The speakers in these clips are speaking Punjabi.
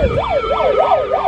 Woo!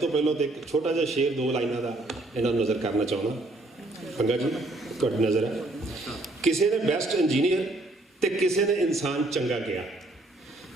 ਤੋਂ ਪਹਿਲਾਂ ਤੇ ਇੱਕ ਛੋਟਾ ਜਿਹਾ ਸ਼ੇਰ ਦੋ ਲਾਈਨਾਂ ਦਾ ਇਹਨਾਂ ਨੂੰ ਨਜ਼ਰ ਕਰਨਾ ਚਾਹੁੰਦਾ। ਬੰਗਾ ਜੀ, ਤੁਹਾਡੀ ਨਜ਼ਰ ਹੈ। ਕਿਸੇ ਨੇ ਬੈਸਟ ਇੰਜੀਨੀਅਰ ਤੇ ਕਿਸੇ ਨੇ ਇਨਸਾਨ ਚੰਗਾ ਕਿਹਾ।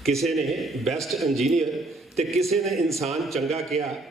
ਕਿਸੇ ਨੇ ਬੈਸਟ ਇੰਜੀਨੀਅਰ ਤੇ ਕਿਸੇ ਨੇ ਇਨਸਾਨ ਚੰਗਾ ਕਿਹਾ।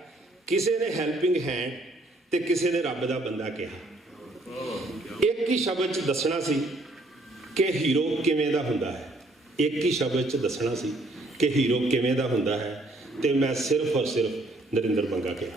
ਕਿਸੇ ਨੇ ਹੈਲਪਿੰਗ ਹੈਂਡ ਤੇ ਕਿਸੇ ਨੇ ਰੱਬ ਦਾ ਬੰਦਾ ਕਿਹਾ। ਇੱਕ ਹੀ ਸ਼ਬਦ ਚ ਦੱਸਣਾ ਸੀ ਕਿ ਹੀਰੋ ਕਿਵੇਂ ਦਾ ਹੁੰਦਾ ਹੈ। ਇੱਕ ਹੀ ਸ਼ਬਦ ਚ ਦੱਸਣਾ ਸੀ ਕਿ ਹੀਰੋ ਕਿਵੇਂ ਦਾ ਹੁੰਦਾ ਹੈ। ਤੇ ਮੈਂ ਸਿਰਫ ਔਰ ਸਿਰਫ ਨਰਿੰਦਰ ਬੰਗਾ ਕਿਹਾ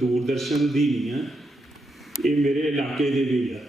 ਦੂਰਦਰਸ਼ਨ ਦੀ ਨਹੀਂ ਹੈ। ਇਹ ਮੇਰੇ ਇਲਾਕੇ ਦੇ ਵੀ ਆ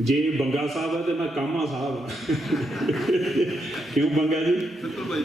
ਜੇ ਬੰਗਾ ਸਾਹਿਬ ਹੈ ਤੇ ਮੈਂ ਕਾਮਾ ਸਾਹਿਬ ਕਿਉਂ ਬੰਗਾ ਜੀ?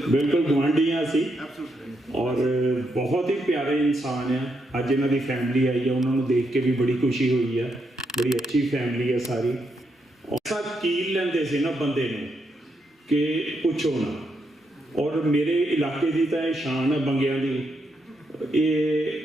ਬਿਲਕੁਲ ਗਵਾਂਢੀਆਂ ਸੀ। ਔਰ ਬਹੁਤ ਹੀ ਪਿਆਰੇ ਇਨਸਾਨ ਆ। ਅੱਜ ਇਹਨਾਂ ਦੀ ਫੈਮਿਲੀ ਆਈ ਆ। ਉਹਨਾਂ ਨੂੰ ਦੇਖ ਕੇ ਵੀ ਬੜੀ ਖੁਸ਼ੀ ਹੋਈ ਆ। ਬੜੀ ਅੱਛੀ ਫੈਮਿਲੀ ਆ ਸਾਰੀ। ਔਸਾ ਕੀਲ ਲੈਂਦੇ ਸੀ ਨਾ ਬੰਦੇ ਨੂੰ ਕਿ ਪੁੱਛੋ ਨਾ। ਔਰ ਮੇਰੇ ਇਲਾਕੇ ਦੀ ਤਾਂ ਇਹ ਸ਼ਾਨ ਹੈ ਬੰਗਿਆਂ ਦੀ। ਇਹ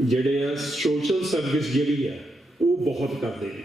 ਜਿਹੜੇ ਆ ਸੋਸ਼ਲ ਸਰਵਿਸ ਜਿਹੜੀ ਆ, ਉਹ ਬਹੁਤ ਕਰਦੇ ਨੇ।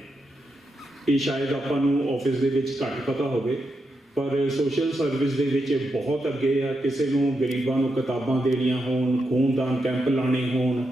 ਇਹ ਸ਼ਾਇਦ ਆਪਾਂ ਨੂੰ ਆਫਿਸ ਦੇ ਵਿੱਚ ਘੱਟ ਪਤਾ ਹੋਵੇ, ਪਰ ਸੋਸ਼ਲ ਸਰਵਿਸ ਦੇ ਵਿੱਚ ਇਹ ਬਹੁਤ ਅੱਗੇ ਆ। ਕਿਸੇ ਨੂੰ ਗਰੀਬਾਂ ਨੂੰ ਕਿਤਾਬਾਂ ਦੇਣੀਆਂ ਹੋਣ, ਖੂਨਦਾਨ ਕੈਂਪ ਲਾਣੇ ਹੋਣ,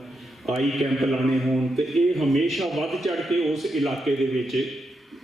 ਆਈ ਕੈਂਪ ਲਾਣੇ ਹੋਣ, ਤੇ ਇਹ ਹਮੇਸ਼ਾ ਵੱਧ ਚੜ ਕੇ ਉਸ ਇਲਾਕੇ ਦੇ ਵਿੱਚ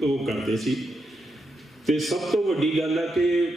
ਉਹ ਕਰਦੇ ਸੀ। ਤੇ ਸਭ ਤੋਂ ਵੱਡੀ ਗੱਲ ਹੈ ਕਿ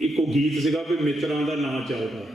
ਇੱਕੋ ਗੀਤ ਸੀਗਾ ਵੀ ਮਿੱਤਰਾਂ ਦਾ ਨਾਂ ਚੱਲਦਾ।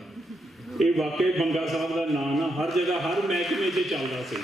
ਇਹ ਵਾਕਈ ਬੰਗਾ ਸਾਹਿਬ ਦਾ ਨਾਂ ਨਾ, ਹਰ ਜਗ੍ਹਾ, ਹਰ ਮਹਿਕਮੇ 'ਚ ਚੱਲਦਾ ਸੀ।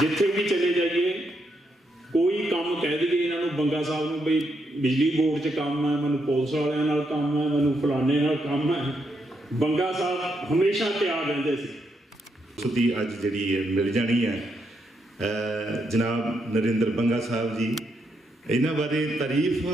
ਜਿੱਥੇ ਵੀ ਚਲੇ ਜਾਈਏ, ਕੋਈ ਕੰਮ ਕਹਿ ਦਈਏ ਇਹਨਾਂ ਨੂੰ, ਬੰਗਾ ਸਾਹਿਬ ਨੂੰ ਬਈ ਬਿਜਲੀ ਬੋਰਡ 'ਚ ਕੰਮ ਹੈ, ਮੈਨੂੰ ਪੁਲਿਸ ਵਾਲਿਆਂ ਨਾਲ ਕੰਮ ਹੈ, ਮੈਨੂੰ ਫਲਾਣੇ ਨਾਲ ਕੰਮ ਹੈ। ਬੰਗਾ ਸਾਹਿਬ ਹਮੇਸ਼ਾ ਤਿਆਰ ਰਹਿੰਦੇ ਸੀ। ਛੁੱਟੀ ਅੱਜ ਜਿਹੜੀ ਹੈ ਮਿਲ ਜਾਣੀ ਹੈ ਜਨਾਬ ਨਰਿੰਦਰ ਬੰਗਾ ਸਾਹਿਬ ਜੀ, ਇਹਨਾਂ ਬਾਰੇ ਤਾਰੀਫ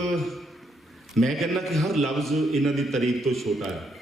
ਮੈਂ ਕਹਿੰਦਾ ਕਿ ਹਰ ਲਫ਼ਜ਼ ਇਹਨਾਂ ਦੀ ਤਾਰੀਫ ਤੋਂ ਛੋਟਾ ਹੈ।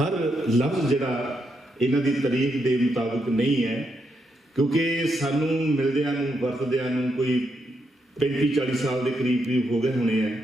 ਹਰ ਲਫ਼ਜ਼ ਜਿਹੜਾ ਇਹਨਾਂ ਦੀ ਤਾਰੀਫ ਦੇ ਮੁਤਾਬਕ ਨਹੀਂ ਹੈ, ਕਿਉਂਕਿ ਸਾਨੂੰ ਮਿਲਦਿਆਂ ਨੂੰ, ਵਰਤਦਿਆਂ ਨੂੰ ਕੋਈ 35 40 ਸਾਲ ਦੇ ਕਰੀਬ ਕਰੀਬ ਹੋ ਗਏ ਹੋਣੇ ਆ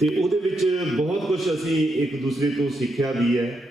ਤੇ ਉਹਦੇ ਵਿੱਚ ਬਹੁਤ ਕੁਝ ਅਸੀਂ ਇੱਕ ਦੂਸਰੇ ਤੋਂ ਸਿੱਖਿਆ ਵੀ ਹੈ।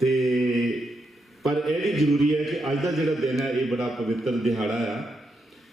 ਤੇ ਪਰ ਇਹ ਵੀ ਜ਼ਰੂਰੀ ਹੈ ਕਿ ਅੱਜ ਦਾ ਜਿਹੜਾ ਦਿਨ ਹੈ, ਇਹ ਬੜਾ ਪਵਿੱਤਰ ਦਿਹਾੜਾ ਆ।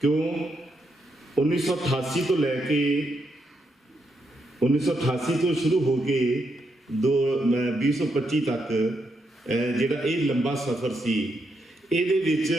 ਕਿਉਂ? 1988 ਤੋਂ ਲੈ ਕੇ 1988 ਤੋਂ ਸ਼ੁਰੂ ਹੋ ਕੇ ਦੋ, ਅਹ 2025 ਤੱਕ ਜਿਹੜਾ ਇਹ ਲੰਬਾ ਸਫ਼ਰ ਸੀ, ਇਹਦੇ ਵਿੱਚ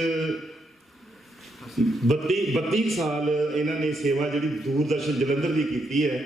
32 32 ਸਾਲ ਇਹਨਾਂ ਨੇ ਸੇਵਾ ਜਿਹੜੀ ਦੂਰਦਰਸ਼ਨ ਜਲੰਧਰ ਦੀ ਕੀਤੀ ਹੈ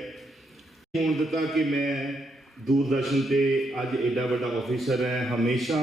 ਹੋਣ ਦਿੱਤਾ ਕਿ ਮੈਂ ਦੂਰਦਰਸ਼ਨ ਤੇ ਅੱਜ ਐਡਾ ਵੱਡਾ ਆਫੀਸਰ ਹੈ, ਹਮੇਸ਼ਾ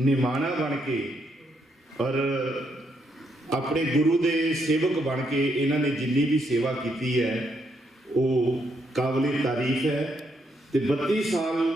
ਨਿਮਾਣਾ ਬਣ ਕੇ ਔਰ ਆਪਣੇ ਗੁਰੂ ਦੇ ਸੇਵਕ ਬਣ ਕੇ ਇਹਨਾਂ ਨੇ ਜਿੰਨੀ ਵੀ ਸੇਵਾ ਕੀਤੀ ਹੈ ਉਹ ਕਾਬਲੇ ਤਾਰੀਫ ਹੈ ਤੇ 32 ਸਾਲ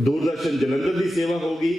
ਦੂਰਦਰਸ਼ਨ ਜਲੰਧਰ ਦੀ ਸੇਵਾ ਹੋ ਗਈ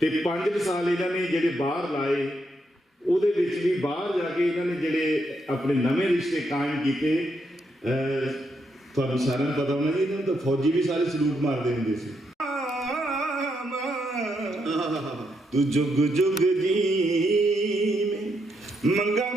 ਤੇ 5 ਸਾਲ ਇਹਨਾਂ ਨੇ ਜਿਹੜੇ ਬਾਹਰ ਲਾਏ ਉਹਦੇ ਵਿੱਚ ਵੀ ਬਾਹਰ ਜਾ ਕੇ ਇਹਨਾਂ ਨੇ ਜਿਹੜੇ ਆਪਣੇ ਨਵੇਂ ਰਿਸ਼ਤੇ ਕਾਇਮ ਕੀਤੇ ਤੁਹਾਨੂੰ ਸਾਰਿਆਂ ਨੂੰ ਪਤਾ ਹੋਣਾ ਜੀ ਇਹਨਾਂ ਨੂੰ ਤਾਂ ਫੌਜੀ ਵੀ ਸਾਰੇ ਸਲੂਟ ਮਾਰਦੇ ਹੁੰਦੇ ਸੀ। ਤੂੰ ਜੁਗ ਜੁਗ ਜੀਵੇਂ ਮੰਗਾ ਮੈਂ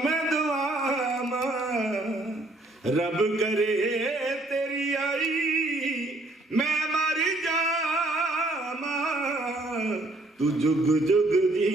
ਜੁਗ ਜੁਗ ਜੀ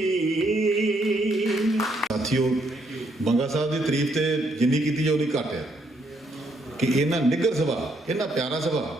ਸਾਥੀਓ, ਬੰਗਾ ਸਾਹਿਬ ਦੀ ਤਾਰੀਫ ਤੇ ਜਿੰਨੀ ਕੀਤੀ ਜਾ ਉਨੀ ਘੱਟ ਹੈ ਕਿ ਇਹਨਾਂ ਨਿੱਗਰ ਸੁਭਾਅ, ਇਹਨਾਂ ਪਿਆਰਾ ਸੁਭਾਅ,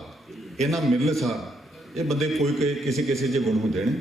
ਇਹਨਾਂ ਮਿਲਨਸਾਰ ਇਹ ਬੰਦੇ ਕੋਈ ਕਿਸੇ ਕਿਸੇ ਜੇ ਗੁਣ ਹੁੰਦੇ ਨੇ।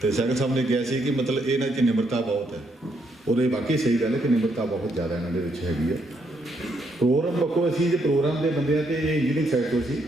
ਤੇ ਸੈਕਟਰ ਸਾਹਿਬ ਨੇ ਕਿਹਾ ਸੀ ਕਿ ਮਤਲਬ ਇਹਨਾਂ 'ਚ ਨਿਮਰਤਾ ਬਹੁਤ ਹੈ। ਉਹਦੇ ਵਾਕਈ ਸਹੀ ਗੱਲ ਹੈ ਕਿ ਨਿਮਰਤਾ ਬਹੁਤ ਜ਼ਿਆਦਾ ਇਹਨਾਂ ਦੇ ਵਿੱਚ ਹੈਗੀ ਹੈ। ਪ੍ਰੋਗਰਾਮ ਪੱਕੋ ਅਸੀਂ ਜੇ ਪ੍ਰੋਗਰਾਮ ਦੇ ਬੰਦੇ ਆ ਤੇ ਇਹ ਇੰਜੀਨੀਅਰਿੰਗ ਸਾਈਡ ਸੀ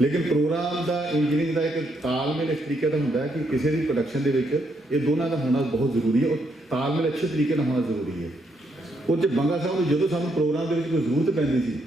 ਲੇਕਿਨ ਪ੍ਰੋਗਰਾਮ ਦਾ ਇੰਜੀਨੀਅਰਿੰਗ ਦਾ ਇੱਕ ਤਾਲਮੇਲ ਇਸ ਤਰੀਕੇ ਦਾ ਹੁੰਦਾ ਹੈ ਕਿ ਕਿਸੇ ਦੀ ਪ੍ਰੋਡਕਸ਼ਨ ਦੇ ਵਿੱਚ ਇਹ ਦੋਨਾਂ ਦਾ ਹੋਣਾ ਬਹੁਤ ਜ਼ਰੂਰੀ ਹੈ। ਔਰ ਤਾਲਮੇਲ ਅੱਛੇ ਤਰੀਕੇ ਨਾਲ ਹੋਣਾ ਜ਼ਰੂਰੀ ਹੈ। ਉਹ 'ਚ ਬੰਗਾ ਸਾਹਿਬ ਨੂੰ ਜਦੋਂ ਸਾਨੂੰ ਪ੍ਰੋਗਰਾਮ ਦੇ ਵਿੱਚ ਕੋਈ ਜ਼ਰੂਰਤ ਪੈਂਦੀ ਸੀ,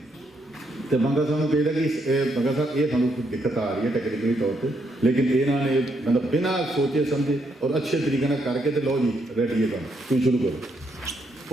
ਤੇ ਬੰਗਾ ਸਾਹਿਬ ਨੂੰ ਕਹਿੰਦਾ ਕਿ ਬੰਗਾ ਸਾਹਿਬ, ਇਹ ਸਾਨੂੰ ਦਿੱਕਤ ਆ ਰਹੀ ਹੈ ਟੈਕਨੀਕਲੀ ਤੌਰ ਤੇ। ਲੇਕਿਨ ਇਹਨਾਂ ਨੇ ਮਤਲਬ ਬਿਨਾਂ ਸੋਚੇ ਸਮਝੇ ਔਰ ਅੱਛੇ ਤਰੀਕੇ ਨਾਲ ਕਰਕੇ ਤੇ ਲਓ ਜੀ ਰੈਡੀ ਹੈ ਕੰਮ। ਤੁਸੀਂ ਸ਼ੁਰੂ ਕਰੋ।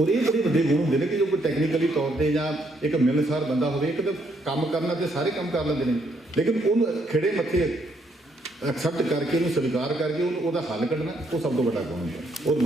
ਔਰ ਇਹ ਬੜੇ ਵੱਡੇ ਗੁਣ ਹੁੰਦੇ ਨੇ ਕਿ ਜੋ ਕੋਈ ਟੈਕਨੀਕਲੀ ਤੌਰ ਤੇ ਜਾਂ ਇੱਕ ਮਿਲਨਸਾਰ ਬੰਦਾ ਹੋਵੇ, ਇੱਕ ਤਾਂ ਕੰਮ ਕਰਨਾ ਤੇ ਸਾਰੇ ਕੰਮ ਕਰ ਲੈਂਦੇ ਨੇ। ਲੇਕਿਨ ਉਹਨੂੰ ਖਿੜੇ ਮੱਥੇ ਐਕਸੈਪਟ ਕਰਕੇ ਉਹਨੂੰ ਸਵੀਕਾਰ ਕਰਕੇ ਉਹਨੂੰ ਉਹਦਾ ਹੱਲ ਕੱਢਣਾ, ਉਹ ਸਭ ਤੋਂ ਵੱਡਾ ਗੁਣ ਹੁੰਦਾ। ਔਰ ਬੰਦਾ